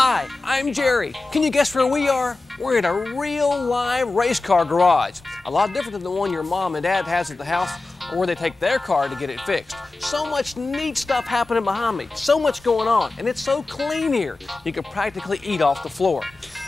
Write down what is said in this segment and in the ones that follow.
Hi, I'm Jerry. Can you guess where we are? We're in a real live race car garage. A lot different than the one your mom and dad has at the house or where they take their car to get it fixed. So much neat stuff happening behind me, so much going on, and it's so clean here, you can practically eat off the floor.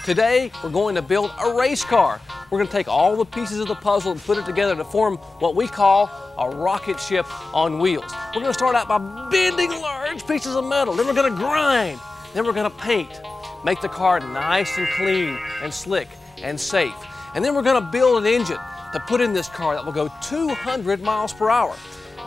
Today, we're going to build a race car. We're going to take all the pieces of the puzzle and put it together to form what we call a rocket ship on wheels. We're going to start out by bending large pieces of metal, then we're going to grind, then we're going to paint, make the car nice and clean and slick and safe. And then we're going to build an engine to put in this car that will go 200 miles per hour.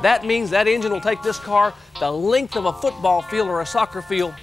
That means that engine will take this car the length of a football field or a soccer field,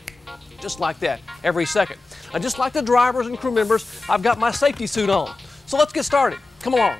just like that, every second. And just like the drivers and crew members, I've got my safety suit on. So let's get started. Come along.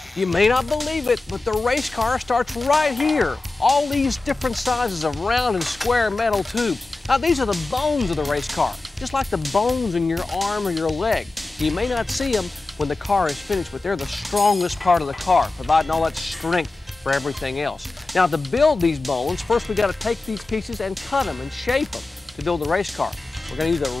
You may not believe it, but the race car starts right here. All these different sizes of round and square metal tubes. Now these are the bones of the race car, just like the bones in your arm or your leg. You may not see them when the car is finished, but they're the strongest part of the car, providing all that strength for everything else. Now to build these bones, first we got to take these pieces and cut them and shape them to build the race car. We're going to use a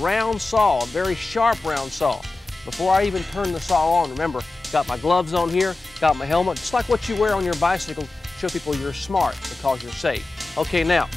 round saw, a very sharp round saw. Before I even turn the saw on, remember, got my gloves on here, got my helmet, just like what you wear on your bicycle, show people you're smart because you're safe. Okay, now,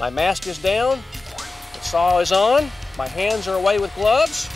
my mask is down, the saw is on, my hands are away with gloves.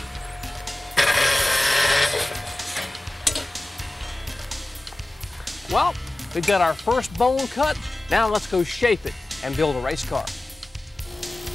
Well, we've got our first bone cut. Now let's go shape it and build a race car.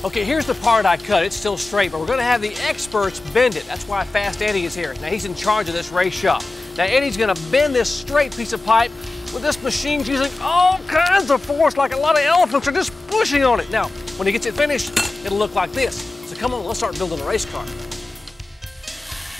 Okay, here's the part I cut. It's still straight, but we're gonna have the experts bend it. That's why Fast Eddie is here. Now he's in charge of this race shop. Now Eddie's gonna bend this straight piece of pipe with this machine using all kinds of force, like a lot of elephants are just pushing on it. Now, when he gets it finished, it'll look like this. So come on, let's start building a race car.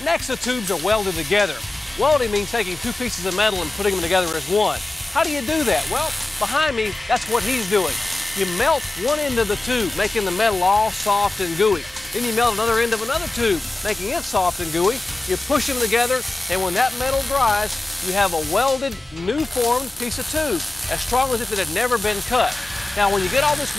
Next, the tubes are welded together. Welding means taking two pieces of metal and putting them together as one. How do you do that? Well, behind me, that's what he's doing. You melt one end of the tube, making the metal all soft and gooey. Then you melt another end of another tube, making it soft and gooey. You push them together, and when that metal dries, you have a welded, new formed piece of tube, as strong as if it had never been cut. Now, when you get all this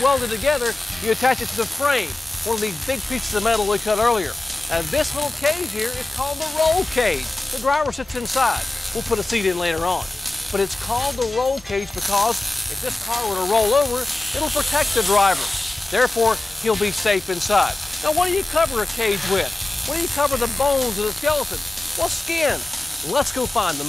welded together, you attach it to the frame, one of these big pieces of metal we cut earlier. And this little cage here is called the roll cage. The driver sits inside. We'll put a seat in later on. But it's called the roll cage because if this car were to roll over, it'll protect the driver. Therefore, he'll be safe inside. Now, what do you cover a cage with? What do you cover the bones of the skeleton? Well, skin. Let's go find the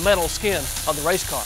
metal skin of the race car.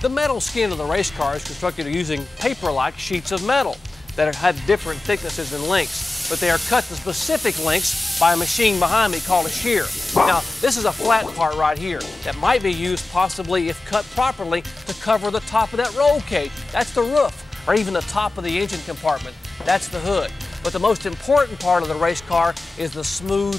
The metal skin of the race car is constructed using paper-like sheets of metal that have different thicknesses and lengths, but they are cut to specific lengths by a machine behind me called a shear. Now, this is a flat part right here that might be used possibly, if cut properly, to cover the top of that roll cage. That's the roof, or even the top of the engine compartment. That's the hood. But the most important part of the race car is the smooth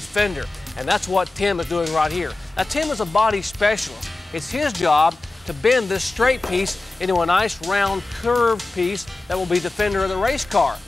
fender, and that's what Tim is doing right here. Now, Tim is a body specialist. It's his job to bend this straight piece into a nice round curved piece that will be the fender of the race car.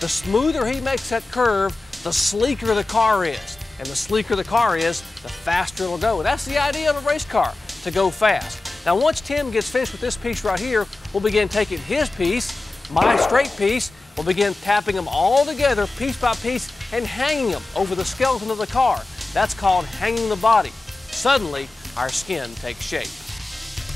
The smoother he makes that curve, the sleeker the car is. And the sleeker the car is, the faster it'll go. That's the idea of a race car, to go fast. Now once Tim gets finished with this piece right here, we'll begin taking his piece, my straight piece, we'll begin tapping them all together piece by piece and hanging them over the skeleton of the car. That's called hanging the body. Suddenly, our skin takes shape.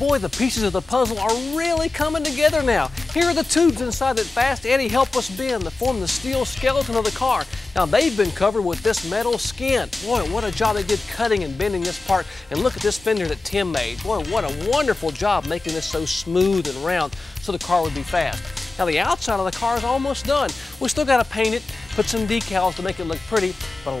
Boy, the pieces of the puzzle are really coming together now. Here are the tubes inside that Fast Eddie helped us bend to form the steel skeleton of the car. Now they've been covered with this metal skin. Boy, what a job they did cutting and bending this part. And look at this fender that Tim made. Boy, what a wonderful job making this so smooth and round so the car would be fast. Now the outside of the car is almost done. We still got to paint it, put some decals to make it look pretty, but a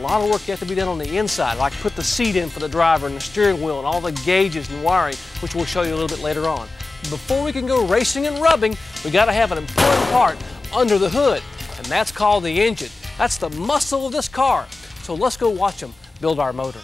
lot of work yet to be done on the inside, like put the seat in for the driver and the steering wheel and all the gauges and wiring, which we'll show you a little bit later on. Before we can go racing and rubbing, we got to have an important part under the hood, and that's called the engine. That's the muscle of this car. So let's go watch them build our motor.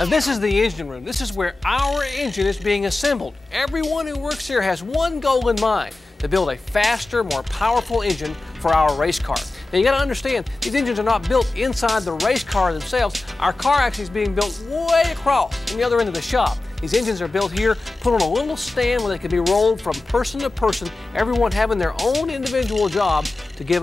Now this is the engine room. This is where our engine is being assembled. Everyone who works here has one goal in mind, to build a faster, more powerful engine for our race car. Now you got to understand, these engines are not built inside the race car themselves. Our car actually is being built way across in the other end of the shop. These engines are built here, put on a little stand where they can be rolled from person to person, everyone having their own individual job to give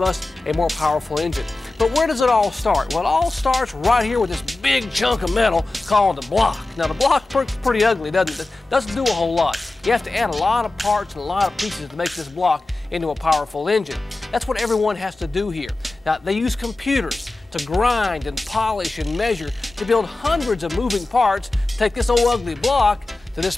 us a more powerful engine. But where does it all start? Well, it all starts right here with this big chunk of metal called the block. Now, the block looks pretty ugly, doesn't it? Doesn't do a whole lot. You have to add a lot of parts and a lot of pieces to make this block into a powerful engine. That's what everyone has to do here. Now, they use computers to grind and polish and measure to build hundreds of moving parts, take this old ugly block to this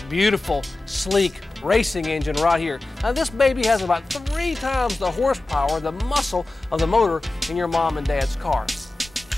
beautiful, sleek racing engine right here. Now this baby has about three times the horsepower, the muscle of the motor in your mom and dad's car.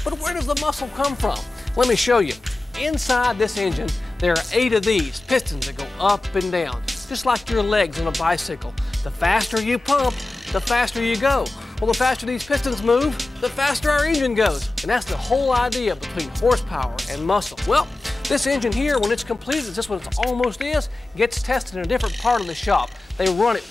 But where does the muscle come from? Let me show you. Inside this engine, there are eight of these pistons that go up and down, just like your legs on a bicycle. The faster you pump, the faster you go. Well, the faster these pistons move, the faster our engine goes. And that's the whole idea between horsepower and muscle. Well, this engine here, when it's completed, just what it almost is, gets tested in a different part of the shop. They run it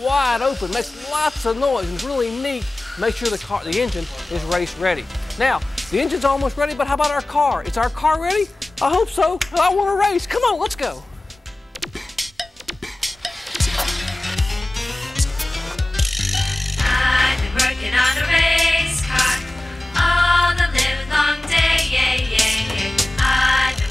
wide open, makes lots of noise, and really neat. Make sure the car, the engine is race ready. Now, the engine's almost ready, but how about our car? Is our car ready? I hope so. I want to race. Come on, let's go.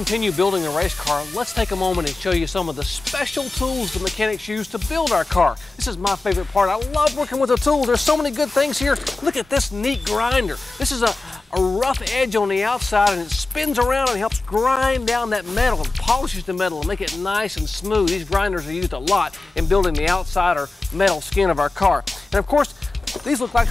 Continue building a race car, let's take a moment and show you some of the special tools the mechanics use to build our car. This is my favorite part. I love working with the tools. There's so many good things here. Look at this neat grinder. This is a, a rough edge on the outside and it spins around and helps grind down that metal and polishes the metal and make it nice and smooth. These grinders are used a lot in building the outside or metal skin of our car. And of course, these look like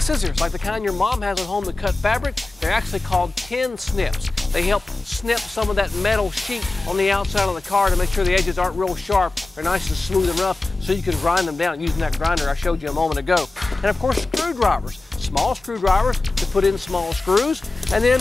scissors, like the kind your mom has at home to cut fabric. They're actually called tin snips. They help snip some of that metal sheet on the outside of the car to make sure the edges aren't real sharp. They're nice and smooth and rough so you can grind them down using that grinder I showed you a moment ago. And of course, screwdrivers. Small screwdrivers to put in small screws, and then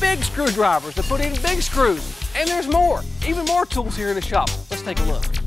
big screwdrivers to put in big screws. And there's more, even more tools here in the shop. Let's take a look.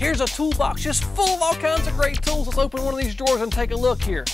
Here's a toolbox just full of all kinds of great tools. Let's open one of these drawers and take a look here.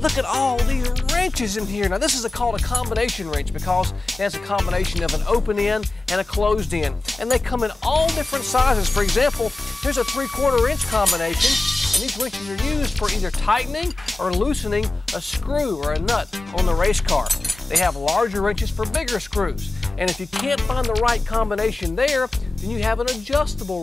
Look at all these wrenches in here. Now this is a, called a combination wrench because it has a combination of an open end and a closed end. And they come in all different sizes. For example, here's a three quarter inch combination and these wrenches are used for either tightening or loosening a screw or a nut on the race car. They have larger wrenches for bigger screws. And if you can't find the right combination there, then you have an adjustable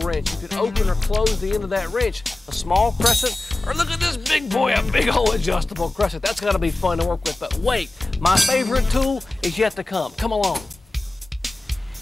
wrench. You can open or close the end of that wrench. A small crescent, or look at this big boy, a big old adjustable crescent. That's gotta be fun to work with. But wait, my favorite tool is yet to come. Come along.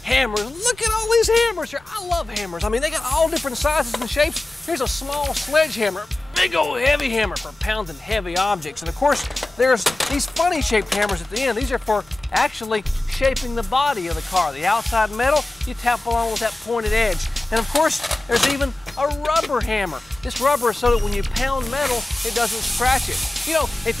Hammers, look at all these hammers here. I love hammers. I mean, they got all different sizes and shapes. Here's a small sledgehammer, big old heavy hammer for pounding heavy objects. And of course, there's these funny shaped hammers at the end. These are for actually shaping the body of the car. The outside metal, you tap along with that pointed edge. And of course, there's even a rubber hammer. This rubber is so that when you pound metal, it doesn't scratch it. You know, if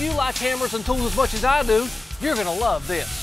you like hammers and tools as much as I do, you're gonna love this.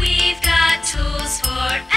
We've got tools for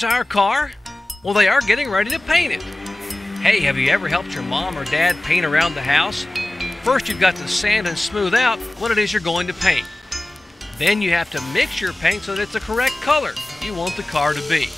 Where's our car? Well, they are getting ready to paint it. Hey, have you ever helped your mom or dad paint around the house? First, you've got to sand and smooth out what it is you're going to paint. Then you have to mix your paint so that it's the correct color you want the car to be.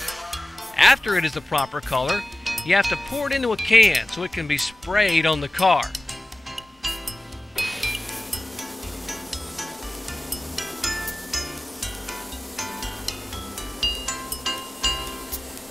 After it is the proper color, you have to pour it into a can so it can be sprayed on the car.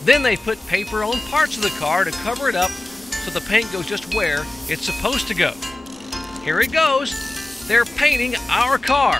Then they put paper on parts of the car to cover it up so the paint goes just where it's supposed to go. Here it goes. They're painting our car.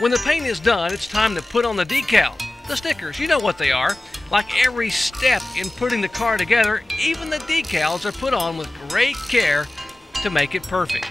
When the paint is done, it's time to put on the decals, the stickers. You know what they are. Like every step in putting the car together, even the decals are put on with great care to make it perfect.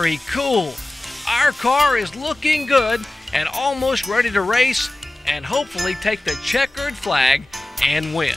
Very cool. Our car is looking good and almost ready to race and hopefully take the checkered flag and win.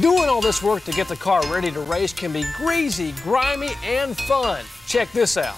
Doing all this work to get the car ready to race can be greasy, grimy, and fun. Check this out.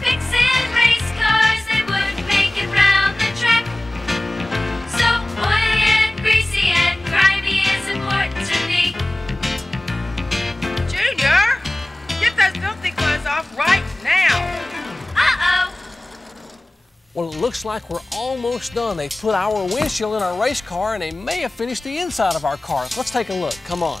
Almost done. They put our windshield in our race car and they may have finished the inside of our car. Let's take a look. Come on.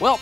Well,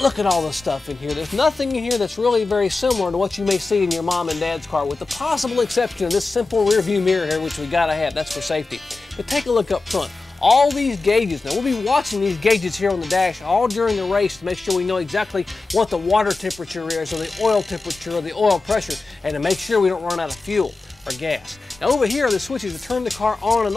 look at all the stuff in here. There's nothing in here that's really very similar to what you may see in your mom and dad's car, with the possible exception of this simple rear view mirror here, which we gotta have. That's for safety. But take a look up front. All these gauges, now we'll be watching these gauges here on the dash all during the race to make sure we know exactly what the water temperature is or the oil temperature or the oil pressure and to make sure we don't run out of fuel or gas. Now over here are the switches to turn the car on and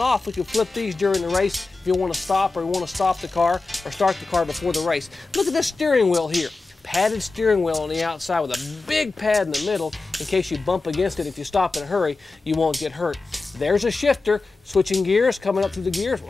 off. We can flip these during the race if you want to stop or you want to stop the car or start the car before the race. Look at this steering wheel here padded steering wheel on the outside with a big pad in the middle in case you bump against it. If you stop in a hurry, you won't get hurt. There's a shifter, switching gears, coming up through the gears.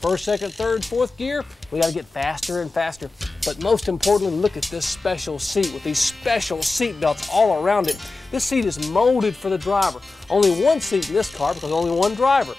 First, second, third, fourth gear, we gotta get faster and faster. But most importantly, look at this special seat with these special seat belts all around it. This seat is molded for the driver. Only one seat in this car because only one driver.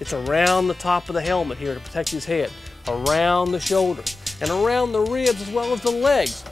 It's around the top of the helmet here to protect his head, around the shoulders, and around the ribs as well as the legs.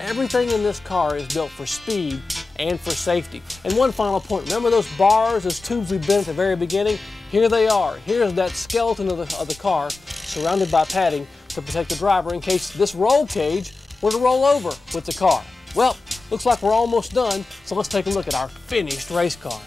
Everything in this car is built for speed and for safety. And one final point, remember those bars, those tubes we bent at the very beginning? Here they are. Here's that skeleton of the, of the car surrounded by padding to protect the driver in case this roll cage were to roll over with the car. Well, looks like we're almost done, so let's take a look at our finished race car.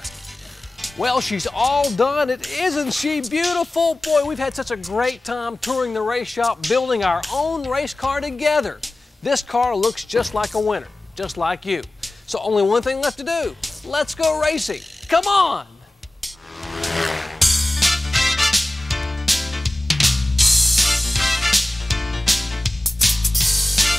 Well, she's all done. It isn't she beautiful? Boy, we've had such a great time touring the race shop, building our own race car together. This car looks just like a winner, just like you. So only one thing left to do. Let's go racing. Come on.